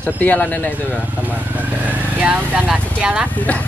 setia lah nenek itu ya sama Ya udah nggak setia lagi lah.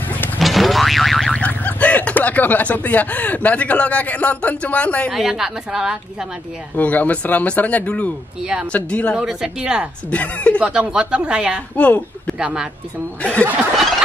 lah kok nggak setia nanti kalau kakek nonton cemana ini Saya nggak mesra lagi sama dia. oh nggak mesra mesranya dulu Iya. Sedih lah. Udah sedih lah. sedih Dipotong-potong saya. wow Udah mati semua.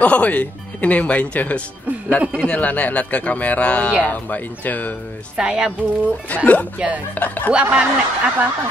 Oi, ini Mbak Inces. Lihat ini lah nek, lihat ke kamera Oh, iya. Mbak Inces. Saya Bu, Mbak Inces. Bu apa apa apa?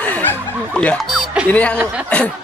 Ya, ini yang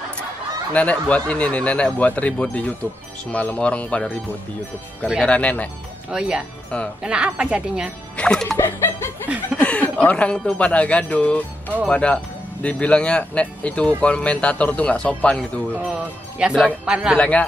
nenek buat ini nih, nenek buat ribut di YouTube. Semalam orang pada ribut di YouTube gara-gara nenek. Oh iya. Hah. Kenapa jadinya? Orang tuh pada gaduh, Oh. pada dibilangnya nek itu komentator tuh nggak sopan gitu. Oh, ya Bilang, sopan lah. bilangnya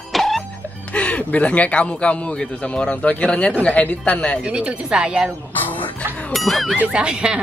bilangnya kamu-kamu gitu sama orang tua. Kiranya itu nggak editan nek Ini gitu. cucu saya. Bu. Cucu saya.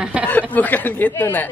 Bukan gitu nek.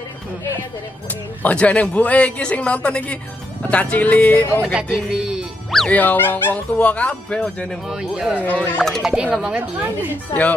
Oh jangan yang bu eh iki sing nonton iki cacili Oh, oh Cak gede. Cili. Iya wong wong tua kabeh oh jangan yang bu Oh iya, oh iya. Jadi ngomongnya piye? Yo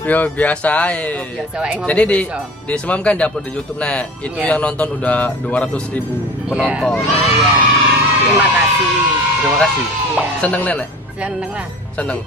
yo biasa aja. Oh, biasa Jadi di biasa. di Semam kan diupload di YouTube nah. Itu Iya. yang nonton udah 200 ribu penonton. Iya. Oh, iya. Terima kasih. Terima kasih. Iya. Seneng nenek? Seneng lah. Seneng.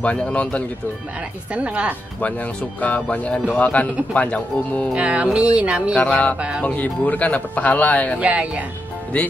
Banyak nonton gitu. Mbak anak seneng lah. Banyak yang suka, banyak yang doakan panjang umur. Amin, amin. Karena ya menghibur kan dapat pahala ya kan. Iya, iya. Jadi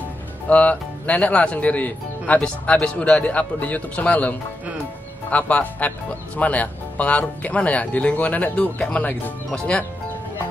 eh, nenek lah sendiri. Hmm. Abis abis udah di-upload di YouTube semalam, Hmm. apa eh, semana ya pengaruh kayak mana ya di lingkungan nenek tuh kayak mana gitu maksudnya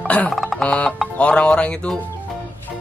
eh, orang-orang itu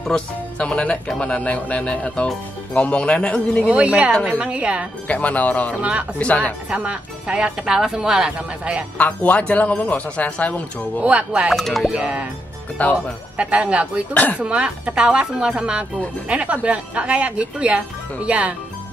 terus sama nenek kayak mana nengok nenek atau ngomong nenek oh gini gini Oh iya, mental," memang iya. kayak mana orang-orang Sama, gitu. misalnya sama, sama saya ketawa semua lah sama saya. aku aja lah ngomong nggak usah saya saya wong Jawa Oh, aku aja. Oh, iya. iya. ketawa Oh, tetangga aku itu semua ketawa semua sama aku. Nenek kok bilang kok kayak gitu ya? Hmm. Iya.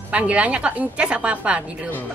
Panggilannya kok Inces apa apa gitu. Hmm.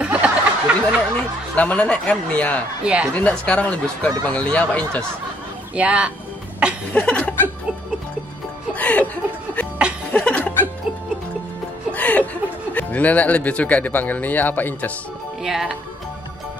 jadi nenek ini nama nenek kan Nia Iya. jadi nenek sekarang lebih suka dipanggil Nia apa Inces Ya. jadi nenek lebih suka dipanggil Nia apa Inces Ya.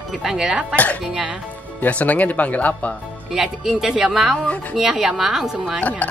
Dipanggil apa jadinya? ya senangnya dipanggil apa Ya Inces ya mau, Nia ya mau semuanya.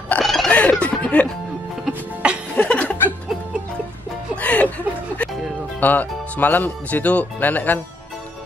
Eh, semalam di situ nenek kan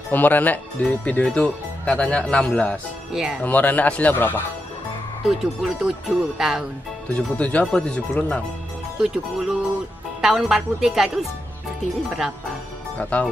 umur nenek di video itu katanya 16 Ya, umur nenek aslinya berapa 77 tahun. 77 apa 76 70 tahun 43 itu ini berapa? nggak tahu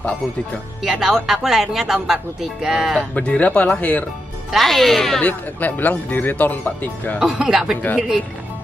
43 Ya tahun aku lahirnya tahun 43. berdiri apa lahir Lahir. tadi nek bilang berdiri tahun 43 Oh, enggak berdiri.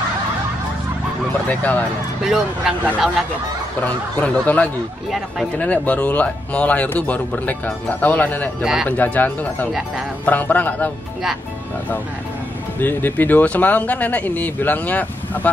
belum merdeka lah Nek. Belum kurang dua tahun lagi. kurang kurang dua tahun lagi Iya berarti rupanya. nenek baru la- mau lahir tuh baru merdeka nggak tahu lah Iya. nenek zaman penjajahan tuh nggak tahu Enggak tahu. perang-perang nggak tahu Enggak. nggak tahu enggak tahu. di di video semalam kan nenek ini bilangnya apa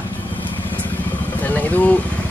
nenek itu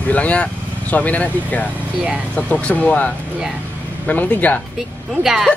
bilangnya suami nenek tiga Iya. setruk semua Iya. memang tiga Tik- Enggak.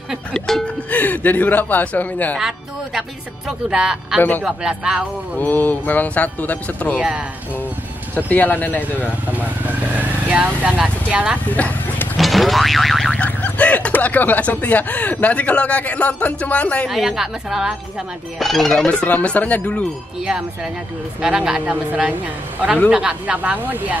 jadi berapa suaminya Satu tapi stroke sudah hampir Memang- 12 tahun. oh memang satu tapi setruk Iya. oh setia lah nenek itu ya sama kakek Ya udah enggak setia lagi lah. lah kok nggak setia nanti kalau kakek nonton cemana ini Saya enggak mesra lagi sama dia. oh, nggak mesra mesranya dulu Iya, mesranya dulu. Sekarang enggak ada mesranya. Orang Dulu- sudah enggak bisa bangun dia.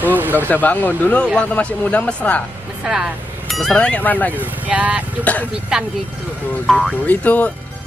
oh nggak bisa bangun dulu Iya. waktu masih muda mesra Mesra. mesranya kayak mana gitu Ya cukup cubitan gitu. Oh gitu. Itu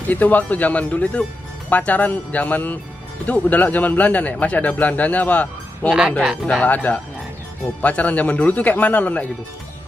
itu waktu zaman dulu itu pacaran zaman itu udah lah zaman Belanda nek. Masih ada Belandanya apa? Mau Nggak Belanda? ada, Udah nggak ada. nggak ada. Oh, pacaran zaman dulu tuh kayak mana lo nek gitu?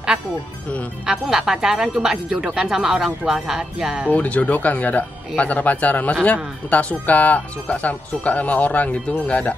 Aku, Hmm. aku nggak pacaran cuma dijodohkan sama orang tua saja. Oh, dijodohkan nggak ada Iya. pacaran-pacaran. Maksudnya Ah. entah suka suka suka sama orang gitu nggak ada.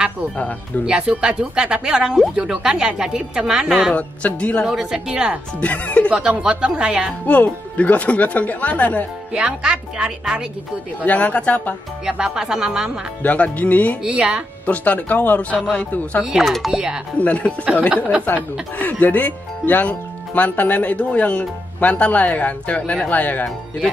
Aku, ah, dulu. ya suka juga tapi orang dijodohkan ya jadi cemana. Nurut, sedih lah. Nurut sedih lah. Sedih. Gotong-gotong saya, Wow, digotong-gotong kayak mana nek? diangkat, ditarik-tarik gitu deh. Yang ngangkat siapa? Ya bapak sama mama. Diangkat gini, Iya, terus tarik kau harus sama itu saku. iya, iya. suami nenek sagu. Jadi yang mantan nenek itu yang mantan lah ya kan, cewek nenek lah ya kan. Itu Iya.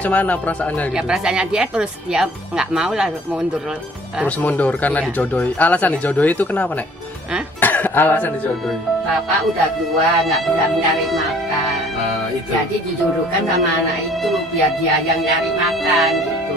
gimana perasaannya gitu? Ya perasaannya dia terus dia nggak mau lah mundur. Terus mundur karena Iya. dijodohi. Alasan dijodohi itu kenapa nek? Hah? Alasan dijodohi. Bapak udah tua, nggak bisa mencari makan. Ah, itu. Jadi dijodohkan sama anak itu biar dia yang nyari makan gitu.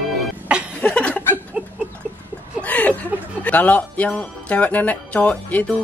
Kalau yang cewek nenek cowok itu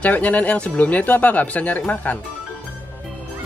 ceweknya nenek yang sebelumnya itu apa nggak bisa nyari makan?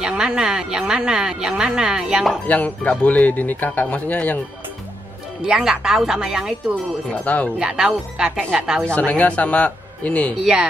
Yang mana? Yang mana? Yang mana? Yang Yang nggak boleh dinikahkan, maksudnya yang dia nggak tahu sama yang itu. nggak tahu. Nggak tahu, kakek nggak tahu sama Senengnya yang itu. sama ini Iya.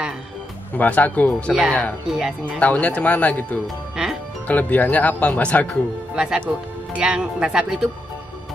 Mbak Sagu, senengnya. Iya, iya sama- cemana gitu? Hah? Kelebihannya apa Mbak Sagu? Bahasaku. Yang bahasaku itu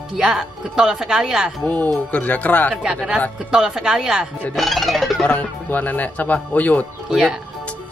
dia getol sekali lah. Wow, kerja keras. Kerja keras, getol sekari lah. Jadi Iya. orang tua nenek siapa? Oyot. Oyot Iya.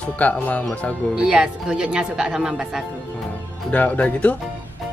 Suka sama Mbak Sagu gitu. Iya, Goyotnya suka sama bahasaku. Hmm. Udah udah gitu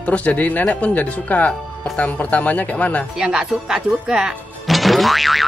terus jadi nenek pun jadi suka. Pertama pertamanya kayak mana? Ya nggak suka juga.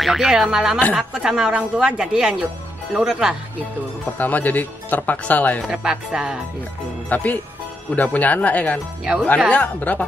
Jadi lama-lama takut sama orang tua, jadi yang yuk nurut lah gitu. Pertama jadi terpaksa lah ya. Terpaksa gitu. Tapi udah punya anak ya kan? Ya udah. Anaknya berapa?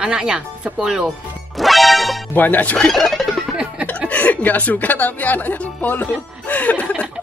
Anaknya 10. Banyak juga. Nggak suka tapi anaknya 10.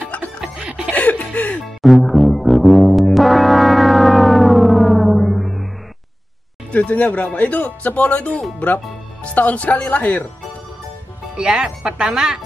Cucunya berapa? Itu 10 itu berapa? Setahun sekali lahir. Ya, pertama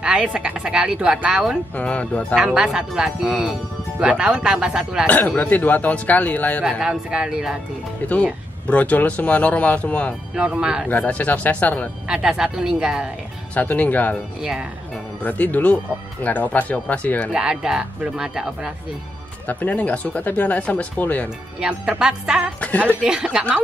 air seka- sekali dua tahun, Ah, dua tahun. tambah satu lagi. Ah. Dua Dua- tahun tambah satu lagi. Berarti dua tahun sekali dua lahirnya. tahun sekali lagi. Itu Iya, brojol semua normal semua. normal. Nggak ada sesar-sesar lah. Ada satu meninggal ya. Satu ninggal. Iya, Hmm, berarti dulu nggak ada operasi-operasi ya kan? nggak ada, belum ada operasi. Tapi nenek nggak suka tapi anaknya sampai 10 ya. Yang terpaksa kalau dia nggak mau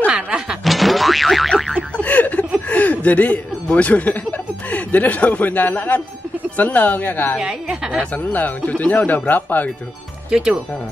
marah. Jadi bojol Jadi udah punya anak kan seneng ya kan? Iya, iya. Ya seneng. Cucunya udah berapa gitu? Cucu, Nah,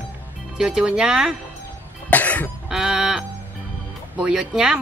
cucunya eh, buyutnya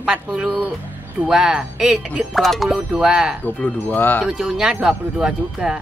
42. Eh 22. 22. Cucunya 22 juga.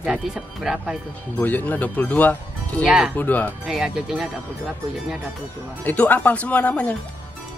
Jadi seberapa itu? Boyotnya 22. Cucunya Iya. 22. Iya, cucunya 22, buyutnya 22. Itu apal semua namanya?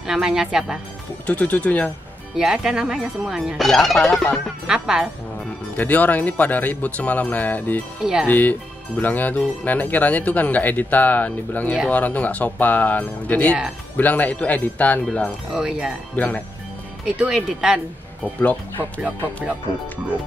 Namanya siapa? Cucu-cucunya. Ya ada namanya semuanya. Ya apal apal. Apal? Hmm, jadi orang ini pada ribut semalam nek di Iya. di bilangnya tuh nenek kiranya itu kan nggak editan dibilangnya Iya. itu orang tuh nggak sopan jadi Iya. bilang nek itu editan bilang Oh iya. bilang nek Itu editan. goblok Goblok, goblok.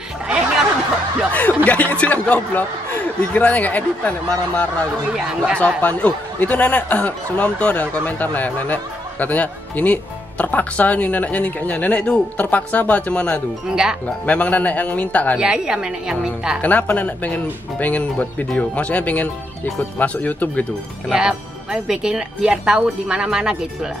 Saya ini orang goblok. enggak itu yang goblok dikiranya nggak editan nek marah-marah gitu Oh iya, nggak enggak. sopan oh itu nenek semalam tuh ada yang komentar nek nenek katanya ini terpaksa nih neneknya nih kayaknya nenek itu terpaksa apa cuman tuh Enggak. Enggak, memang nenek yang minta kan Ya iya nenek yang Hmm, minta. Kenapa nenek pengen pengen buat video? Maksudnya pengen ikut masuk YouTube gitu? Ya, Kenapa? mau bikin biar tahu di mana-mana gitu lah.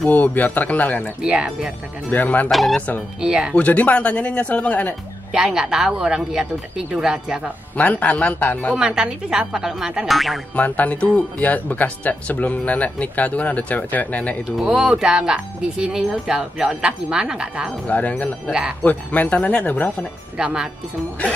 Wow, biar terkenal kan nek? Iya, biar terkenal. Biar mantannya nyesel. Iya. Oh, jadi mantannya ini nyesel apa enggak nek? Dia nggak tahu orang dia tuh tidur aja kok. Mantan, mantan, mantan. Oh mantan itu siapa? Kalau mantan nggak tahu. Mantan itu ya bekas sebelum nenek nikah tuh kan ada cewek-cewek nenek itu. Oh udah nggak di sini udah udah entah gimana nggak tahu. Enggak ada yang kena. Nggak. Oh, mantan nenek ada berapa nek? Udah mati semua.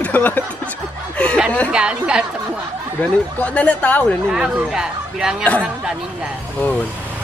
Udah mati. Udah meninggal meninggal semua. Udah nih, kok nenek tahu dan ini? Tahu udah. Bilangnya orang udah meninggal. Oh,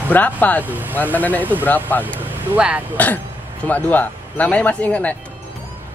berapa tuh? Mantan nenek itu berapa gitu? Dua dua. Cuma dua. Namanya masih ingat nek?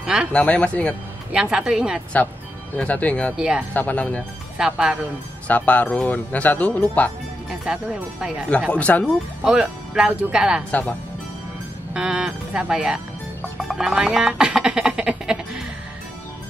Hah? Namanya masih ingat? Yang satu ingat. Sap. Yang satu ingat. Iya. Siapa namanya? Saparun. Saparun. Yang satu lupa. Yang satu ya lupa ya. Lah kok bisa lupa? Oh tahu juga lah. Siapa? Eh, siapa ya? Namanya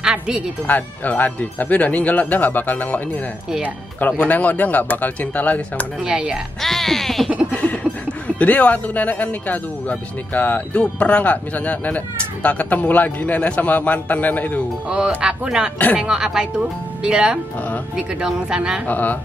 Adi gitu. Ad, eh, adik. Tapi udah ninggal dia nggak bakal nengok ini nih. Iya. Kalaupun Udah. nengok dia nggak bakal cinta lagi sama nenek. Iya iya. Jadi waktu nenek kan nikah tuh habis nikah itu pernah nggak misalnya nenek tak ketemu lagi nenek sama mantan nenek itu? Oh aku na- nengok apa itu film Heeh. di gedung sana. Heeh.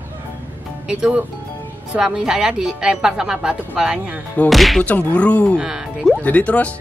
Itu suami saya dilempar sama batu kepalanya. Tuh gitu cemburu. Nah, gitu. Jadi terus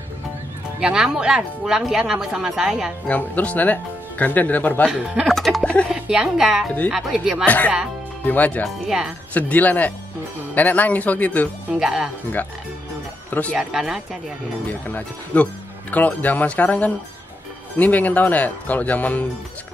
Ya ngamuk lah, pulang dia ngamuk sama saya. ngam- terus nenek gantian dilempar batu. Ya enggak, Jadi? aku ya diam aja. Diem aja. Iya, Sedih lah nek. mm-mm. Nenek nangis waktu itu. enggak lah, Enggak. enggak. Terus Biarkan aja dia. dia. Hmm, biarkan aja. Loh, kalau zaman sekarang kan ini pengen tahu nih, kalau zaman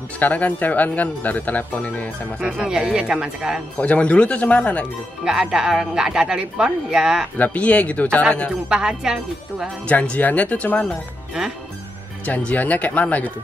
sekarang kan cewekan kan dari telepon ini sama saya. Mm-mm, ya iya zaman sekarang. Kok zaman dulu tuh cemana nek gitu? Enggak ada enggak ada telepon, ya Lah piye gitu asal caranya? jumpa aja gitu aja. Janjiannya tuh cemana? Hah? Janjiannya kayak mana gitu?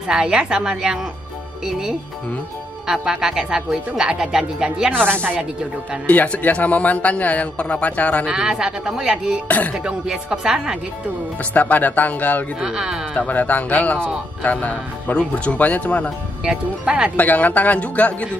Saya sama yang ini Hmm? Apa kakek saku itu nggak ada janji-janjian orang saya dijodohkan. Iya, ya sama mantannya yang pernah pacaran itu. Nah, saya ketemu ya di gedung bioskop sana gitu. Setiap ada tanggal gitu. Ah, ah. Setiap ada tanggal Nengok. langsung sana. Ah. Baru berjumpanya cemana? Ya jumpa lah di Pegangan tangan juga gitu.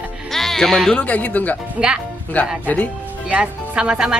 Zaman dulu kayak gitu enggak? Enggak. Enggak. ada. Jadi ya sama-sama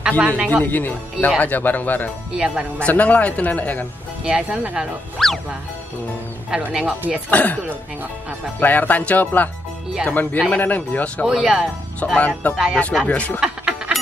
apa gini, nengok gini, gini. Iya. Nengok aja bareng-bareng. Iya bareng-bareng. Seneng lah itu nenek ya kan. Ya seneng kalau apa Hmm. Kalau nengok bioskop itu loh, nengok apa. bioskop. Layar tancap lah. Iya. Zaman biar mana neng bioskop. Oh iya. Sok layar- mantep layar bioskop bioskop.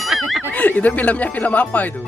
itu filmnya film apa itu?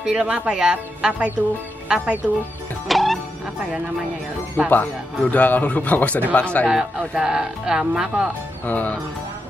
Film apa ya? Apa itu? Apa itu? Hmm, apa ya namanya ya? Lupa. Lupa. ya. Ya udah kalau lupa nggak usah dipaksain. Udah, udah lama kok. Eh,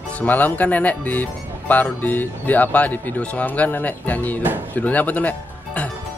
semalam kan nenek di paruh di di apa di video semalam kan nenek nyanyi itu. Judulnya apa tuh nek?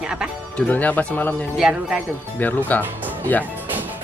Ya apa? Judulnya apa semalam nyanyi? Biar luka itu. Biar luka. Iya.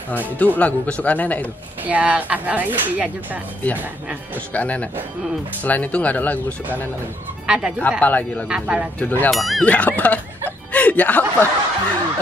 Eh, itu lagu kesukaan nenek itu. Ya asalnya iya juga. Iya. Nah, Kesukaan nenek. mm, Selain itu nggak ada lagu kesukaan nenek lagi. ada juga. Apa lagi lagu? Apa lagi? Judulnya apa? ya apa? ya apa?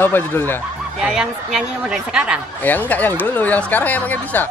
apa judulnya? Ya yang nyanyi model sekarang. Ya enggak yang dulu, yang sekarang emangnya bisa.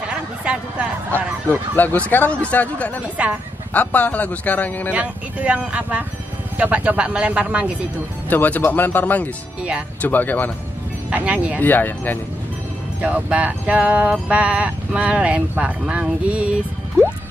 Sekarang bisa juga sekarang. Loh, lagu sekarang bisa juga nenek. Bisa. Apa lagu sekarang yang Yang nenek? itu yang apa? Coba-coba melempar manggis itu. Coba-coba melempar manggis. Iya, Coba kayak mana? tak nyanyi ya. Iya ya nyanyi. Coba coba melempar manggis.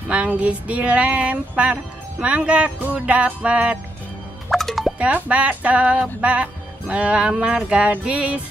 Manggis dilempar, manggaku dapat. Coba coba melamar gadis.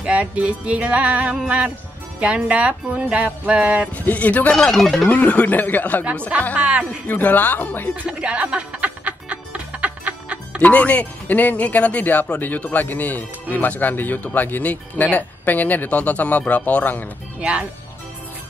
Gadis dilamar, janda pun dapat. I- itu kan lagu dulu, nek enggak lagu Lagu sekarang. Ya udah lama itu. Udah lama. Ini ini ini ini kan nanti diupload di YouTube lagi nih, dimasukkan di YouTube lagi nih. Nenek pengennya ditonton sama berapa orang ini? Ya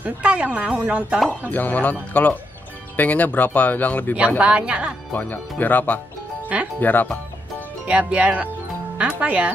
entah yang mau nonton. Yang mau nonton kalau pengennya berapa yang lebih Yang banyak? banyak lah. Banyak. Biar apa? Hah? Biar apa? Ya biar apa ya?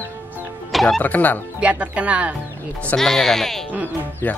Biar terkenal. Biar terkenal gitu. Seneng ya kan, Nek? Mm-mm, Ya,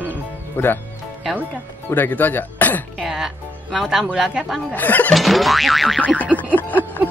mm-mm. udah. Ya udah. Udah gitu aja. Ya mau tambah lagi apa enggak?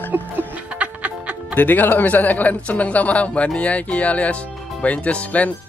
Jadi kalau misalnya kalian seneng sama Mbak Nia iki alias Mbak Inces kalian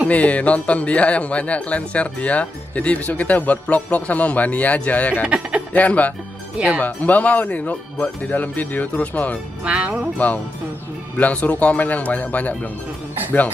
nih nonton dia yang banyak kalian share dia. Jadi besok kita buat vlog-vlog sama Mbak Nia aja ya kan? ya kan Mbak? Iya. Mbak. Mbak mau nih no, buat di dalam video terus mau. Mau? Mau. Mm-mm, Bilang suruh komen yang banyak-banyak bilang. mm-mm. Bilang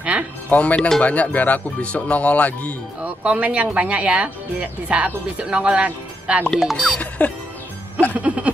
Hah? komen yang banyak biar aku besok nongol lagi. Oh, komen yang banyak ya. Bi- Bisa aku besok nongol la- lagi.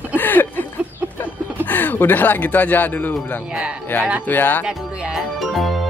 Udahlah gitu aja dulu bilang. Ya, ya gitu ya. aja dulu ya.